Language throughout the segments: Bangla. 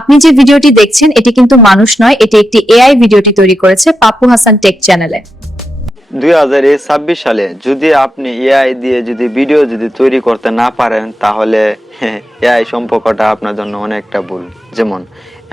আপনি যে ভিডিওটি দেখছেন, এটি কিন্তু মানুষ নয়, এটি একটি এআই ভিডিওটি তৈরি করেছে পাপু হাসান টেক চ্যানেলে দুই হাজার ছাব্বিশ সালে যদি আপনি এআই দিয়ে যদি ভিডিও যদি তৈরি করতে না পারেন, তাহলে এআই সম্পর্কটা আপনার জন্য অনেকটা ভুল। যেমন,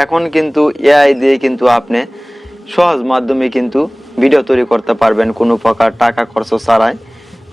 এখন কিন্তু এআই দিয়ে কিন্তু আপনি সহজ মাধ্যমে কিন্তু ভিডিও তৈরি করতে পারবেন, কোনো প্রকার টাকা খরচ ছাড়াই।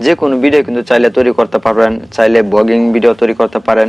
যে কোনো ভিডিও কিন্তু চাইলে তৈরি করতে পারবেন, চাইলে ব্লগিং ভিডিও তৈরি করতে পারেন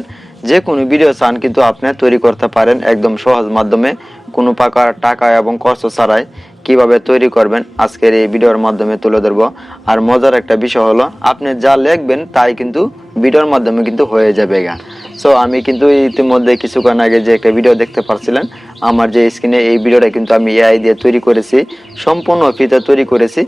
যে কোনো ভিডিও চান কিন্তু আপনি তৈরি করতে পারেন একদম সহজ মাধ্যমে কোনো প্রকার টাকা এবং খরচ ছাড়াই কীভাবে তৈরি করবেন আজকের এই ভিডিওর মাধ্যমে তুলে ধরবো। আর মজার একটা বিষয় হলো, আপনি যা লিখবেন তাই কিন্তু ভিডিওর মাধ্যমে কিন্তু হয়ে যাবে গা। সো আমি কিন্তু ইতিমধ্যে কিছুক্ষণ আগে যে একটা ভিডিও দেখতে পারছিলেন, আমার যে স্ক্রিনে এই ভিডিওটা কিন্তু আমি এআই দিয়ে তৈরি করেছি, সম্পূর্ণ ফিতে তৈরি করেছি।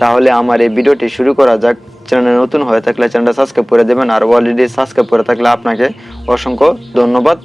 তাহলে আমার এই ভিডিওটি শুরু করা যাক। চ্যানেলে নতুন হয়ে থাকলে চ্যানেলটা সাবস্ক্রাইব করে দেবেন। আর অলরেডি সাবস্ক্রাইব করে থাকলে আপনাকে অসংখ্য ধন্যবাদ।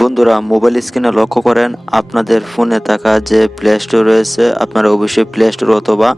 বন্ধুরা মোবাইল স্ক্রিনে লক্ষ্য করেন, আপনাদের ফোনে থাকা যে প্লে স্টোর রয়েছে, আপনারা অবশ্যই প্লে স্টোর অথবা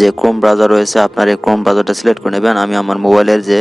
যে ক্রোম ব্রাউজার রয়েছে, আপনার এই ক্রোম ব্রাউজারটা সিলেক্ট করে নেবেন। আমি আমার মোবাইলের যে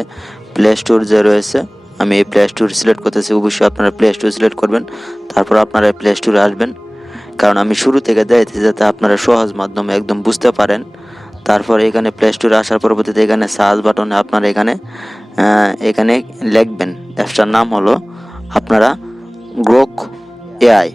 প্লে স্টোর যে রয়েছে, আমি এই প্লে স্টোর সিলেক্ট করতেছি। অবশ্যই আপনারা প্লে স্টোর সিলেক্ট করবেন। তারপর আপনারা প্লে স্টোরে আসবেন। কারণ আমি শুরু থেকে দেখাইছি যাতে আপনারা সহজ মাধ্যমে একদম বুঝতে পারেন। তারপর এখানে প্লে স্টোরে আসার পরবর্তীতে এখানে সার্চ বাটনে আপনারা এখানে এখানে লিখবেন। অ্যাপসটার নাম হলো আপনারা গ্রোক এআই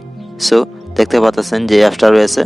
সো দেখতে পাচ্ছেন যে অ্যাপসটা রয়েছে।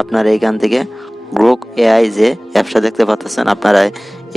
আপনারা এখান থেকে গ্রোক এআই যে অ্যাপসটা দেখতে পাচ্ছেন, আপনারা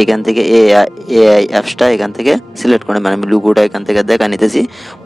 এখান থেকে এআই এআই অ্যাপসটা এখান থেকে সিলেক্ট করে মানে আমি লুগোটা এখান থেকে দেখা নিতেছি।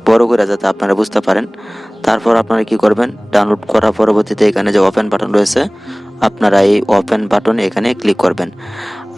বড় করে যাতে আপনারা বুঝতে পারেন। তারপর আপনারা কি করবেন? ডাউনলোড করার পরবর্তীতে এখানে যে ওপেন বাটন রয়েছে, আপনারা এই ওপেন বাটনে এখানে ক্লিক করবেন।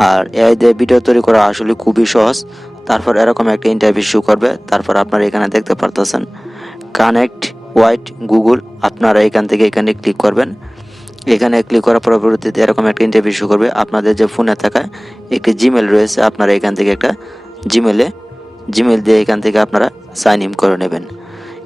আর এআই দিয়ে ভিডিও তৈরি করা আসলে খুবই সহজ। তারপর এরকম একটা ইন্টারভিউ শু করবে। তারপর আপনারা এখানে দেখতে পারতেছেন। কানেক্ট হোয়াইট গুগল আপনারা এখান থেকে এখানে ক্লিক করবেন। এখানে ক্লিক করার পরবর্তীতে এরকম একটা ইন্টারভিউ শো করবে। আপনাদের যে ফোনে থাকা একটি জিমেল রয়েছে, আপনারা এখান থেকে একটা জিমেলে জিমেল দিয়ে এখান থেকে আপনারা সাইন ইন করে নেবেন।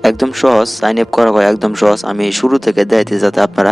একদম সহজ সাইন আপ করা হয় একদম সহজ। আমি শুরু থেকে দেখাইতে যাতে আপনারা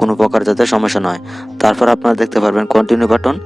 কোনো প্রকার যাতে সমস্যা নয় তারপর আপনারা দেখতে পারবেন কন্টিনিউ বাটন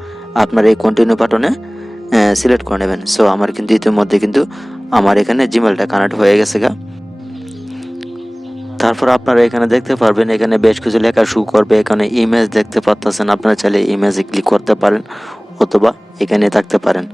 আপনার এই কন্টিনিউ বাটনে সিলেক্ট করে নেবেন। সো আমার কিন্তু ইতিমধ্যে কিন্তু আমার এখানে জিমেলটা কানেক্ট হয়ে গেছে গা। তারপর আপনারা এখানে দেখতে পারবেন, এখানে বেশ কিছু লেখা শু করবে, এখানে ইমেজ দেখতে পাচ্ছেন আপনারা চাইলে ইমেজে ক্লিক করতে পারেন অথবা এখানে থাকতে পারেন।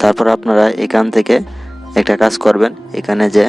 তারপর আপনারা এখান থেকে একটা কাজ করবেন, এখানে যে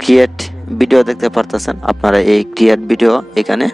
ক্রিয়েট ভিডিও দেখতে পারতেছেন, আপনারা এই ক্রিয়েট ভিডিও এখানে,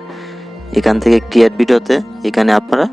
এখান থেকে ক্রিয়েট ভিডিওতে এখানে আপনারা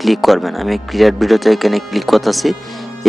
ক্লিক করবেন। আমি ক্রিয়েট ভিডিওতে এখানে ক্লিক করতেছি,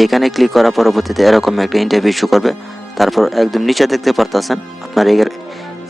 এখানে ক্লিক করার পরবর্তীতে এরকম একটা ইন্টারভিউ শু করবে। তারপর একদম নিচে দেখতে পারতেছেন, আপনারা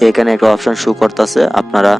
এখানে একটা অপশন শো করতেছে, আপনারা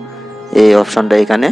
এই অপশনটা এখানে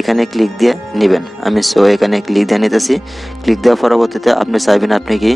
এখানে ক্লিক দিয়ে নেবেন। আমি সো এখানে ক্লিক দিয়ে নিতেছি। ক্লিক দেওয়ার পরবর্তীতে আপনি চাইবেন আপনি কি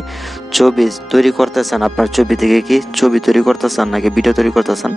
ছবি তৈরি করতে চান আপনার ছবি থেকে কি ছবি তৈরি করতে চান নাকি ভিডিও তৈরি করতে চান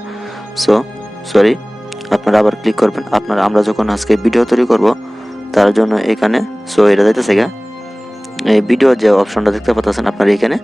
সো সরি আপনারা আবার ক্লিক করবেন। আপনারা, আমরা যখন আজকে ভিডিও তৈরি করব, তার জন্য এখানে সো এটা যাইতেছে গা এই ভিডিও যে অপশনটা দেখতে পাচ্ছেন আপনারা এখানে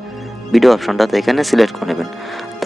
ভিডিও অপশনটাতে এখানে সিলেক্ট করে নেবেন।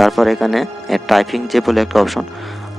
তারপর এখানে টাইপিং যে বলে একটা অপশন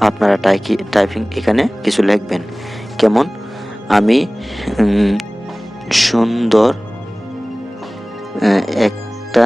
আপনারা টাইকি টাইপিং এখানে কিছু লিখবেন। কেমন? আমি সুন্দর একটা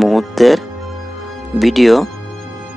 মুহূর্তের ভিডিও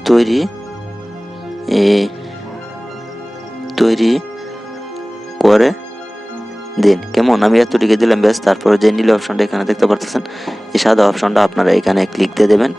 তৈরি তৈরি করে দিন। কেমন? আমি এতটুকু দিলাম, ব্যাস। তারপরে যে নীল অপশনটা এখানে দেখতে পারতেছেন, এই সাদা অপশনটা আপনারা এখানে ক্লিক দিয়ে দেবেন।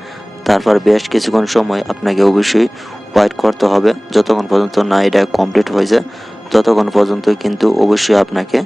তারপর বেশ কিছুক্ষণ সময় আপনাকে অবশ্যই ওয়েট করতে হবে। যতক্ষণ পর্যন্ত না এটা কমপ্লিট হয়ে যায়, ততক্ষণ পর্যন্ত কিন্তু অবশ্যই আপনাকে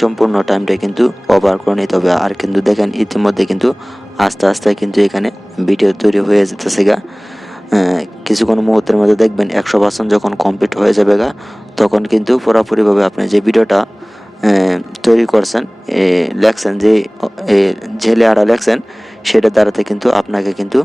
সম্পূর্ণ টাইমটা কিন্তু ওভার করে নিতে হবে। আর কিন্তু দেখেন, ইতিমধ্যে কিন্তু আস্তে আস্তে কিন্তু এখানে ভিডিও তৈরি হয়ে যেতেছে গা। কিছুক্ষণ মুহূর্তের মধ্যে দেখবেন একশো পার্সেন্ট যখন কমপ্লিট হয়ে যাবে গা, তখন কিন্তু পুরোপুরিভাবে আপনি যে ভিডিওটা তৈরি করছেন। লেখছেন যে যে লেয়ারটা লেখছেন সেটা দ্বারাতে কিন্তু আপনাকে কিন্তু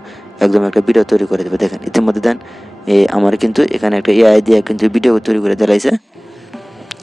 একদম একটা ভিডিও তৈরি করে দেবে। দেখেন, ইতিমধ্যে দেন, এ, আমার কিন্তু এখানে একটা এআই দিয়ে কিন্তু ভিডিও তৈরি করে দেখাইছে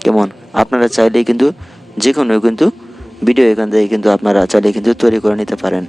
কেমন? আপনারা চাইলেই কিন্তু যে কোনো কিন্তু ভিডিও এখান থেকে কিন্তু আপনারা চাইলে কিন্তু তৈরি করে নিতে পারেন।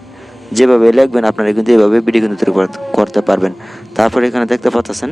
যেভাবে লিখবেন, আপনারা কিন্তু এইভাবে ভিডিও কিন্তু তৈরি কর- করতে পারবেন। তারপরে এখানে দেখতে পাচ্ছেন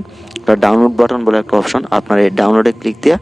ডাউনলোড বাটন বলে একটা অপশন আপনার এই ডাউনলোডে ক্লিক দিয়ে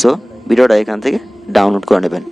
সো ভিডিওটা এখান থেকে ডাউনলোড করে নেবেন।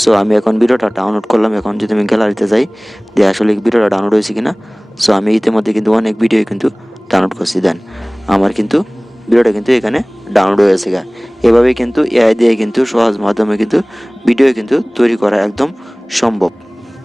সো আমি এখন ভিডিওটা ডাউনলোড করলাম। এখন যদি আমি গ্যালারিতে যাই, যে আসলে ভিডিওটা ডাউনলোড হয়েছে কিনা সো আমি ইতিমধ্যে কিন্তু অনেক ভিডিও কিন্তু ডাউনলোড করছি। দেন আমার কিন্তু ভিডিওটা কিন্তু এখানে ডাউনলোড হয়েছে গা। এভাবে কিন্তু এআই দিয়ে কিন্তু সহজ মাধ্যমে কিন্তু ভিডিও কিন্তু তৈরি করা একদম সম্ভব।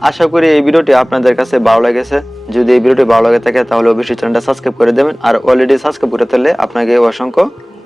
আশা করি এই ভিডিওটি আপনাদের কাছে ভালো লেগেছে। যদি এই ভিডিওটি ভালো লাগে থাকে, তাহলে অবশ্যই চ্যানেলটা সাবস্ক্রাইব করে দেবেন। আর অলরেডি সাবস্ক্রাইব করে থাকলে আপনাকে অসংখ্য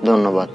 ধন্যবাদ।